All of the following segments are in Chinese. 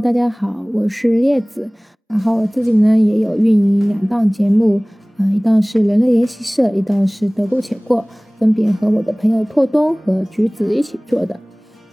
大家好，我是叶子。然后我自己呢也有运营两档节目，嗯，一档是人类研习社，一档是得过且过，分别和我的朋友拓东和橘子一起做的。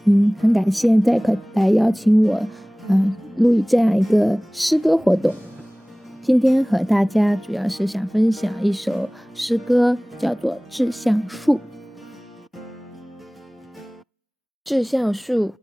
嗯，很感谢 Zack 来邀请我，嗯，录以这样一个诗歌活动。今天和大家主要是想分享一首诗歌，叫做《志向树》。志向树，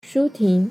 舒婷。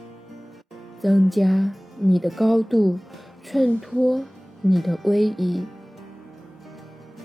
增加你的高度，衬托你的威仪，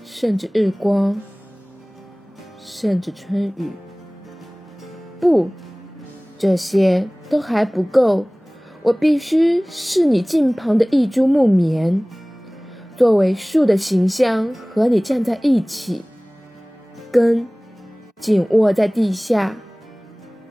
甚至日光，甚至春雨。不，这些都还不够，我必须是你近旁的一株木棉，作为树的形象和你站在一起。根紧握在地下，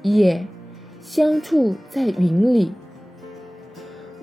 叶相触在云里。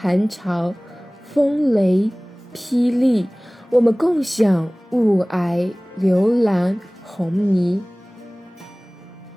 寒潮、风雷、霹雳；我们共享雾霭、流岚、红霓。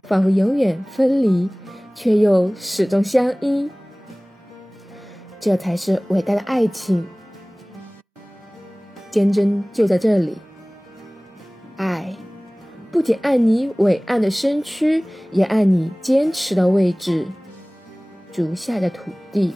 仿佛永远分离，却又始终相依。这才是伟大的爱情，坚贞就在这里。爱。不仅爱你伟岸的身躯，也爱你坚持的位置，足下的土地。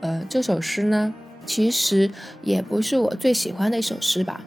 呃，这首诗呢，其实也不是我最喜欢的一首诗吧。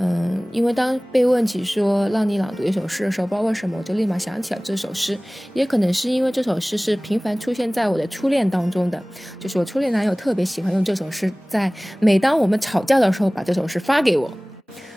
嗯，因为当被问起说让你朗读一首诗的时候，不知道为什么我就立马想起了这首诗。也可能是因为这首诗是频繁出现在我的初恋当中的，就是我初恋男友特别喜欢用这首诗，在每当我们吵架的时候，把这首诗发给我。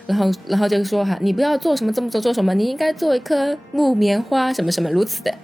然后，然后就说哈，你不要做什么这么做做什么，你应该做一棵木棉花，什么什么如此的。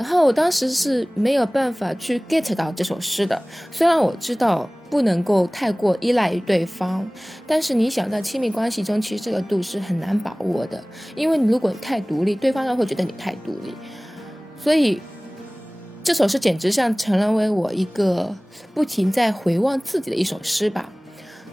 然后我当时是没有办法去 get 到这首诗的。虽然我知道不能够太过依赖于对方，但是你想在亲密关系中，其实这个度是很难把握的。因为你如果太独立，对方又会觉得你太独立。所以这首诗简直像成了为我一个不停在回望自己的一首诗吧。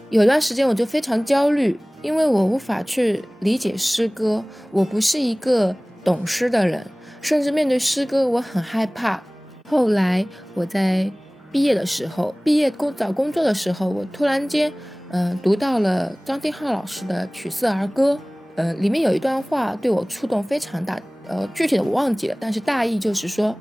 有段时间我就非常焦虑。因为我无法去理解诗歌，我不是一个懂诗的人，甚至面对诗歌我很害怕。后来我在毕业的时候，毕业工找工作的时候，我突然间，嗯，读到了张定浩老师的《曲色儿歌》，呃，里面有一段话对我触动非常大，呃，具体的我忘记了，但是大意就是说。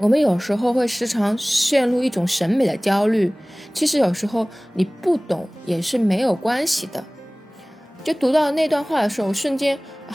我们有时候会时常陷入一种审美的焦虑，其实有时候你不懂也是没有关系的。就读到那段话的时候，我瞬间啊，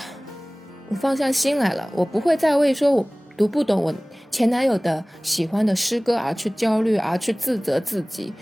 我放下心来了。我不会再为说我读不懂我前男友的喜欢的诗歌而去焦虑，而去自责自己，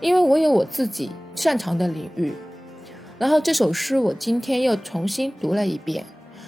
因为我有我自己擅长的领域。然后这首诗我今天又重新读了一遍。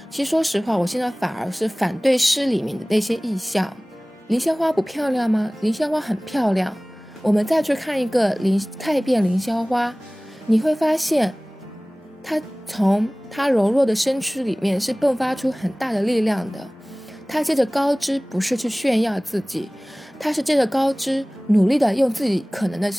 其实说实话，我现在反而是反对诗里面的那些意象。凌霄花不漂亮吗？凌霄花很漂亮。我们再去看一个凌，看一遍凌霄花，你会发现，它从他柔弱的身躯里面是迸发出很大的力量的。他借着高枝不是去炫耀自己，他是借着高枝努力的用自己可能的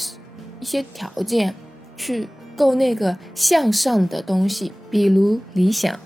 一些条件去够那个向上的东西，比如理想。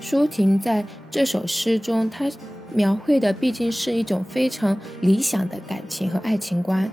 舒婷在这首诗中，她。描绘的毕竟是一种非常理想的感情和爱情观，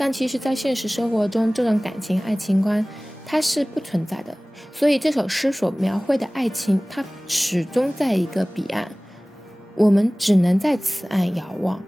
但其实，在现实生活中，这种感情爱情观它是不存在的。所以，这首诗所描绘的爱情，它始终在一个彼岸。我们只能在此岸遥望，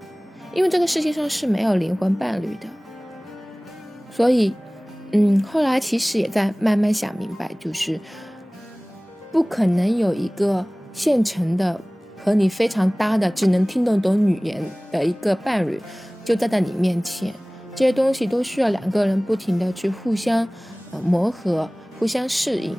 因为这个世界上是没有灵魂伴侣的。所以，嗯，后来其实也在慢慢想明白，就是不可能有一个现成的和你非常搭的，只能听得懂语言的一个伴侣就站在你面前。这些东西都需要两个人不停的去互相呃磨合、互相适应。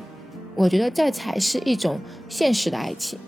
我觉得这才是一种现实的爱情。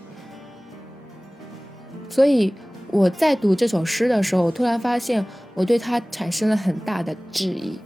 所以我在读这首诗的时候，我突然发现我对它产生了很大的质疑。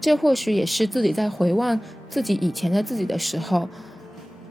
这或许也是自己在回望自己以前的自己的时候，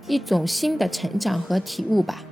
一种新的成长和体悟吧。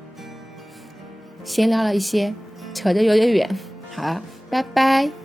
闲聊了一些，扯得有点远，好了，拜拜。